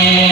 Amen.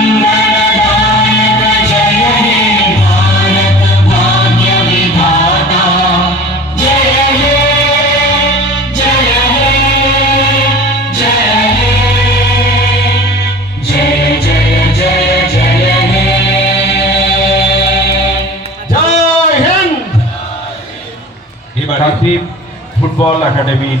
একাডেমির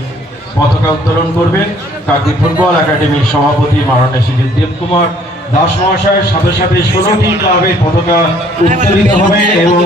পতাকা উত্তোলন করবেন। কাকদ্বীপ ফুটবল একাডেমির সভাপতি মাননীয় শ্রী দেব কুমার দাস মহাশয়ের সাথে সাথে ষোলোটি ক্লাবের পতাকা উত্তোলিত হবে এবং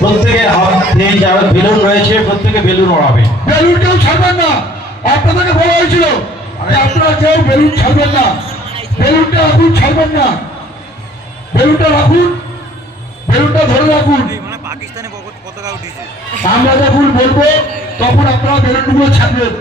প্রত্যেকের হাতে যারা বেলুন রয়েছে প্রত্যেকে বেলুন ওড়াবে। বেলুন কেউ ছাড়বেন না। আপনাদেরকে বলা হয়েছিল আপনারা কেউ বেলুন ছাড়বেন না। বেলুনটা রাখুন ছাড়বেন না। বেলুনটা রাখুন বেলুনটা ধরে রাখুন। মানে পাকিস্তানে পতাকা উঠেছে। আমরা যখন বলব তখন আপনারা বেলুনগুলো ছাড়বেন।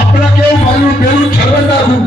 আপনারা কেউ বেলুন বেলুন ছাড়বেন না এখন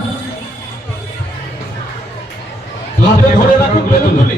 হাতে ধরে রাখুন বেলুনগুলি।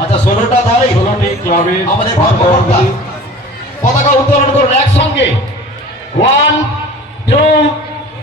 আচ্ছা ষোলোটা ধারে। ষোলোটি ক্লাবের আমাদের পতাকা। উত্তোলন করুন একসঙ্গে। ওয়ান টু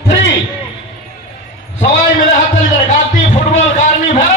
থ্রি সবাই মিলে হাততালি করে। ফুটবল কার্নিভ্যাল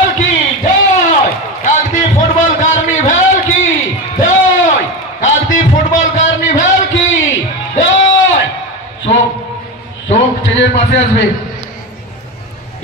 শোক স্টেজের পাশে আসবে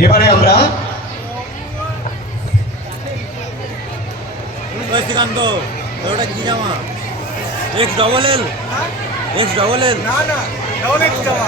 এবারে আমরা ওই শ্রীকান্ত তোর ওটা কি জামা X double L X double L না না ডবল এক্স জামা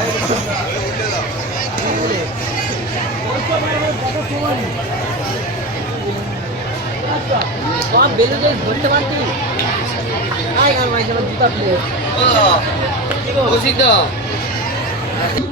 তোমার বেলুনে ধরতে পারতি আয় গান ভাই চলো জুতা প্লেয়ার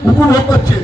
উপভোগ করছে।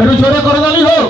একটু জোরে করে হোক।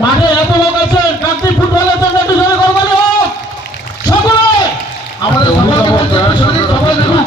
মাঠে এত লোক আছে কাকদি ফুটবলের জন্য একটু জোরে করে হোক। সকলে! আমাদের সকলকে বলছি, একটু জোরে দেখুন।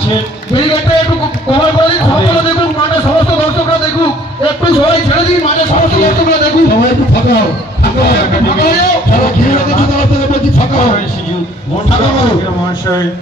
ব্যারিকেডটা একটু কভার করে দিন সকলে দেখুন মাঠে সমস্ত দর্শকরা দেখুক। একটু সবাই ছেড়ে দিন মাঠে সমস্ত দর্শকরা সবাই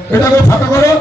হোক হোক ফাঁকা করো।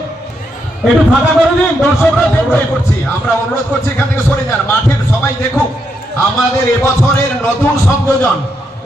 একটু ফাঁকা করে দিন দর্শকরা দেখবে। করছি আমরা অনুরোধ করছি এখান থেকে সরে যান মাঠের সবাই দেখুক। আমাদের এবছরের নতুন সংযোজন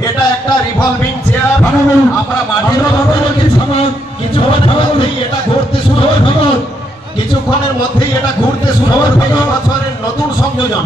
এটা একটা রিভলভিং চেয়ার আমরা মাঠের কিছুক্ষণের মধ্যেই এটা ঘুরতে শুরু কিছুক্ষণের মধ্যেই এটা ঘুরতে শুরু হবে এবছরের নতুন সংযোজন।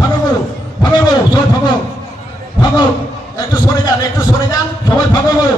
ফাঁকা করো ফাঁকা করো সবাই ফাঁকা ফাঁকা একটু সরে যান একটু সরে যান। সবাই ফাঁকা করো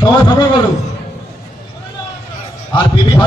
সবাই ফাঁকা করো আর বিভিন্ন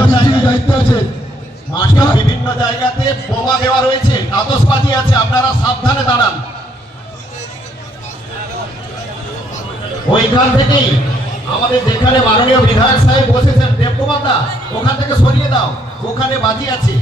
দায়িত্ব আছে মাঠের বিভিন্ন জায়গাতে বোমা দেওয়া রয়েছে আতসবাজি আছে আপনারা সাবধানে দাঁড়ান। ওইখান থেকেই আমাদের যেখানে মাননীয় বিধায়ক সাহেব বসেছেন দেবকুমার দা ওখান থেকে সরিয়ে দাও ওখানে বাজি আছে।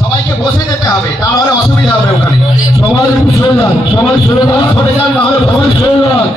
সবাইকে বসে যেতে হবে তাহলে অসুবিধা হবে ওখানে। সবাই সরে যান সবাই সরে যান সরে যান না হলে সবাই সরে যান।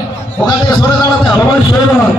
ওখান থেকে সরে দাঁড়াতে হবে। সবাই সরে যান।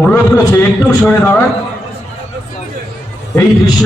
অনুরোধ করছি, একটু সরে দাঁড়ান। এই দৃশ্য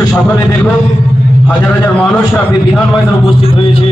হাজার হাজার মানুষ আপনি বিধান উপস্থিত হয়েছে।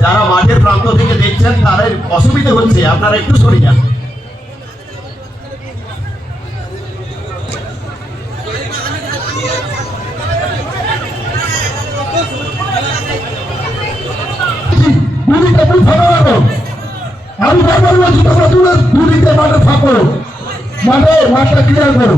যারা মাঠের প্রান্ত থেকে দেখছেন, তাদের অসুবিধা হচ্ছে, আপনারা একটু সরে যান। আমি বারবার বলছি তোমরা দূরে দুদিকে মাঠে থাকো। মাঠে মাঠটা ক্লিয়ার করো।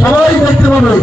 সবাই দেখতে পাবে।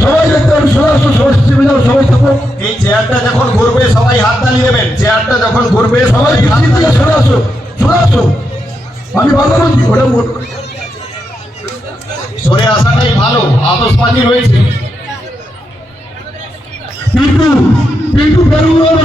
সবাই দেখতে পাবে আসো সবাই চেপে যাও সবাই থাকো। এই চেয়ারটা যখন ঘুরবে সবাই হাত তালি দেবেন চেয়ারটা যখন ঘুরবে সবাই হাত পিছিয়ে তালি দিকে সরে আসো সরে আসো আমি বারবার বলছি ওটা মোট সরে আসাটাই ভালো আতসবাজি রয়েছে। পিটু পিটু বেরুনো। না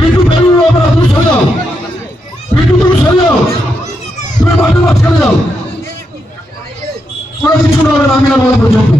পিটু বেরুনো না তুমি সরে যাও। পিটু তুমি সরে যাও। তুমি মাঠে মাঝখানে যাও। কোনো কিছু না হবে না, আমি না বলা পর্যন্ত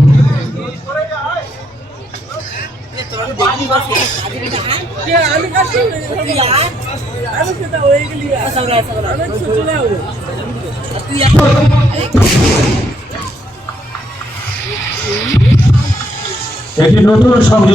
একটি নতুন সঙ্গী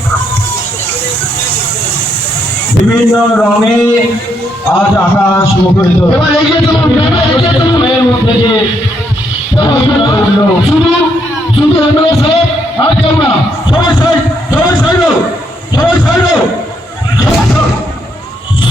বিভিন্ন রঙে আজ আকাশ মুখরিত। মধ্যে যে শুধু শুধু এমএলএ সাহেব আর কেউ না। সবাই সাইড সবাই সাইড সবাই সাইড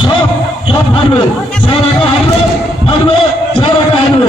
সব সব হাঁটবে। স্যার একা হাঁটবে। হাঁটবে। স্যার একা হাঁটবে।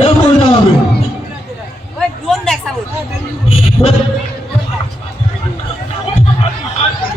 এরকম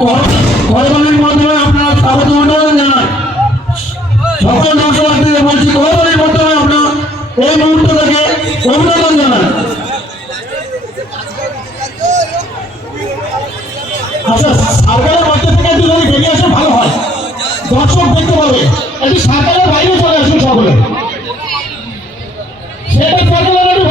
করবানের মাধ্যমে আপনার স্বাগত মন্ডল জানান সকল দর্শনার্থীদের বলছি, করবানের মাধ্যমে আপনার এই মুহূর্ত থেকে অভিনন্দন জানান। আচ্ছা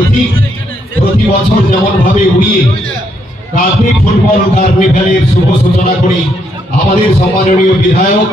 প্রতীক প্রতি বছর যেমন ভাবে উড়িয়ে কার্তিক ফুটবল কার্নিভ্যালের শুভ সূচনা করি আমাদের সম্মাননীয় বিধায়ক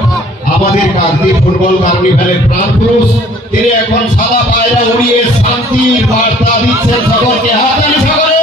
আমাদের কার্তিক ফুটবল কার্নিভ্যালের প্রাণ পুরুষ তিনি এখন সাদা পায়রা উড়িয়ে শান্তির বার্তা দিচ্ছেন সকলকে। হাতালি সকলে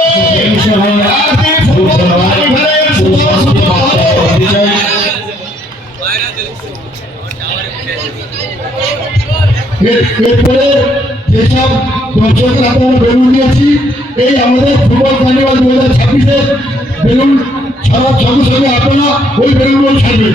কার্তিক ফুটবল কার্নিভ্যালের শুভ সূচনা হলো। এরপরে যেসব দর্শকরা আমরা বেলুন নিয়েছি এই আমাদের ফুটবল কার্নিভাল দু হাজার ছাব্বিশে বেলুন ছাড়ার সঙ্গে সঙ্গে আপনারা ওই বেলুনগুলো ছাড়বেন।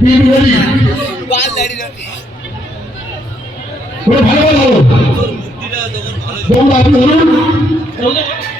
প্রিন্ট ভালো ভালো আপনি ধরুন।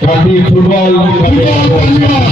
কার্তিক ফুটবল ফুটবল কার্নিভাল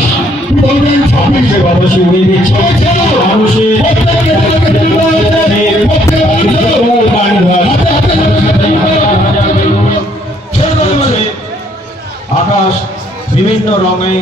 বিভিন্ন রঙে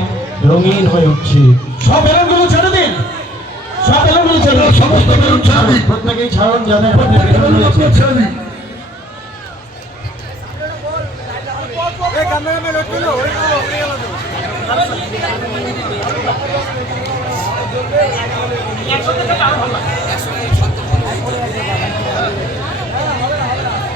রঙিন হয়ে উঠছে। সব বেলুনগুলো ছেড়ে দিন। সব বেলুনগুলো ছেড়ে দিন। সমস্ত বেলুন ছাড়ুন প্রত্যেকেই ছাড়ুন যাদের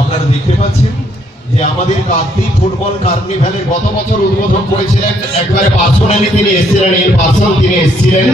আপনার দেখতে পাচ্ছেন যে আমাদের কার্তিক ফুটবল কার্নিভ্যালে গত বছর উদ্বোধন করেছিলেন। একবারে পার্সোনালি তিনি এসেছিলেন এই পার্সন তিনি এসেছিলেন।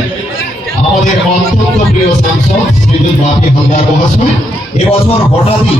আমাদের অত্যন্ত প্রিয় সাংসদ শ্রীযুত বাপি হালদার মহাশয়। এবছর হঠাৎই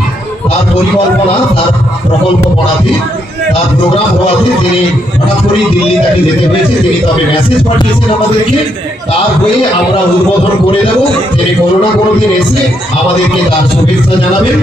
তার পরিকল্পনা, তার প্রকল্প পড়াতে, তার প্রোগ্রাম হওয়াতে তিনি হঠাৎ করেই দিল্লি তাকে যেতে হয়েছে। তিনি তবে মেসেজ পাঠিয়েছেন আমাদেরকে। তার হয়ে আমরা উদ্বোধন করে দেব। তিনি কোনো না কোনো দিন এসে আমাদেরকে তার শুভেচ্ছা জানাবেন।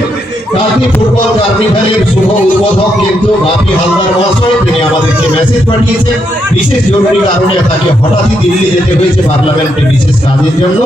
কার্তিক ফুটবল কার্নিভ্যালের শুভ উদ্বোধক কিন্তু বাপি হালদার মহাশয়, তিনি আমাদেরকে মেসেজ পাঠিয়েছেন। বিশেষ জরুরি কারণে তাকে হঠাৎই দিল্লি যেতে হয়েছে পার্লামেন্টে বিশেষ কাজের জন্য।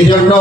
এই জন্য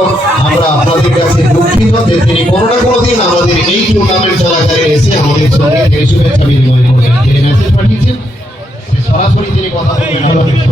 আমরা আপনাদের কাছে দুঃখিত যে তিনি কোনো না কোনো দিন আমাদের এই টুর্নামেন্ট চলাকালীন এসে আমাদের সঙ্গে শুভেচ্ছা বিনিময় করবেন তিনি মেসেজ পাঠিয়েছেন। সরাসরি তিনি কথা বলবেন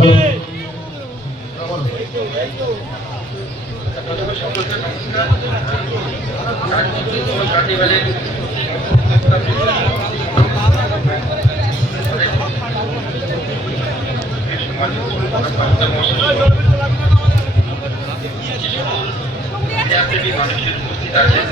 মানুষের উপস্থিত আছেন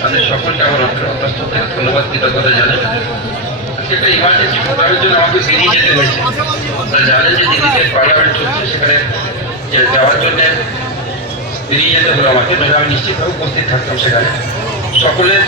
তাদের সকলকে ধন্যবাদ, কৃতজ্ঞতা জানাই। একটা ইমার্জেন্সি প্রোগ্রামের জন্য আমাকে যে দিল্লিতে সেখানে যাওয়ার জন্য বেরিয়ে যেতে হলো আমাকে নইলে আমি নিশ্চিতভাবে উপস্থিত থাকতাম সেখানে। সকলের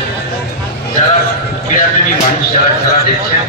যারা ক্রীড়াপ্রেমী মানুষ, যারা খেলা দেখছেন,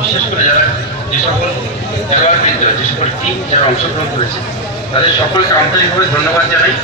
বিশেষ করে যারা যে সকল খেলোয়াড়বৃন্দ, যে সকল টিম যারা অংশগ্রহণ করেছে তাদের সকলকে আন্তরিকভাবে ধন্যবাদ জানাই।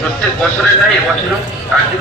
প্রত্যেক বছরের ন্যায় এবছরও কার্তিক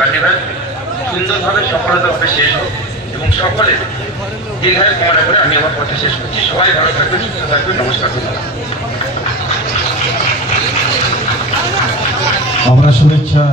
কার্নিভাল সুন্দরভাবে সফলতাভাবে শেষ হোক এবং সকলের দীর্ঘায় কামনা করে আমি আমার কথা শেষ করছি। সবাই ভালো থাকবেন সুস্থ থাকবেন নমস্কার, ধন্যবাদ। আমরা শুভেচ্ছা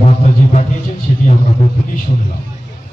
বার্তা যে পাঠিয়েছেন, সেটি আমরা প্রত্যেকেই শুনলাম।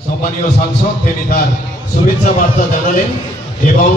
সম্মানীয় সাংসদ, তিনি তার শুভেচ্ছা বার্তা জানালেন এবং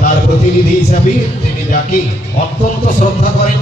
তার প্রতিনিধি হিসাবে তিনি যাকে অত্যন্ত শ্রদ্ধা করেন,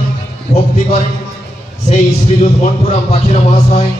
ভক্তি করেন, সেই শ্রীযুত মন্টুরাম পাখিরা মহাশয়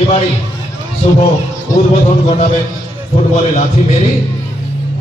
এবারে শুভ উদ্বোধন ঘটাবেন ফুটবলে লাথি মেরে।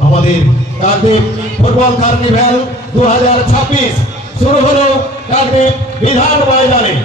আমাদের কার্ডিফ ফুটবল কার্নিভ্যাল দু হাজার ছাব্বিশ শুরু হলো কার্ডিফ বিধান ময়দানে।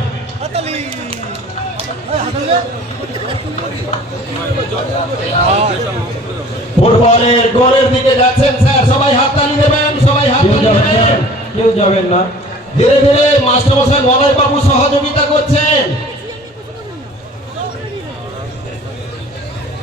ফুটবলের গোলের দিকে যাচ্ছেন স্যার। সবাই হাততালি দেবেন সবাই হাততালি দেবেন। কেউ যাবেন না। ধীরে ধীরে মাস্টারমশাই মলয় বাবু সহযোগিতা করছেন।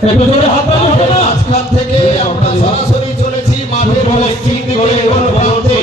একটু জোরে হাত হবে না? মাঝখান থেকে আমরা সরাসরি চলেছি মাঠের পশ্চিম দিকে এগোনো প্রান্তে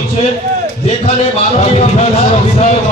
যেখানে বারোটি বিধায়ক, বিধায়ক,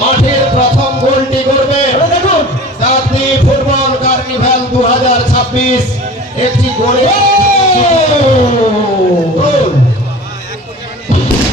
মাঠের প্রথম গোলটি চাঁদনি ফুটবল কার্নিভাল দু হাজার ছাব্বিশ একটি গোলে গোল!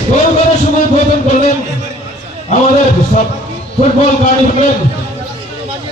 গোল! করে শুভ উদ্বোধন করলেন আমাদের সব ফুটবল কার্নিভ্যালের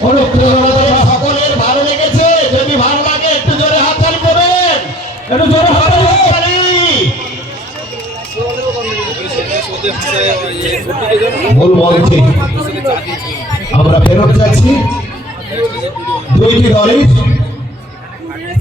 অনুপ্রেরণা সকলের ভালো লেগেছে যদি ভালো লাগে একটু জোরে হাততালি দেবেন একটু জোরে হাত তালি হোক। হাততালি। মূল মঞ্চে আমরা ফেরত যাচ্ছি। দুইটি দলের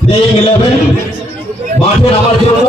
প্লেইং ইলেভেন মাঠে নামার জন্য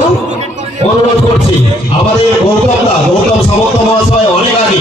অনুরোধ করছি। আমাদের গৌতম দা গৌতম সামন্ত মহাশয় অনেক আগে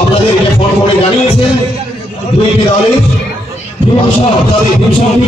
আপনাদেরকে ফোন করে জানিয়েছেন, দুইটি দলের টিম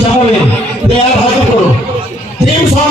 চালাবেন প্লেয়ার হাজির করুন। টিম সং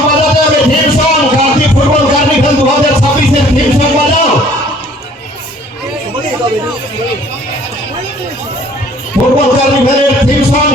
ফুটবল কার্নিভালের টিম সং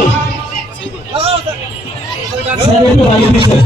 স্যার একটু লাগিয়ে দিচ্ছেন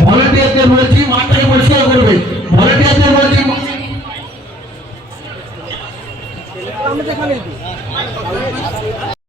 ভলেন্টিয়ারদের বলেছি মাঠটাকে পরিষ্কার করবে। ভলেন্টিয়ারদের বলেছি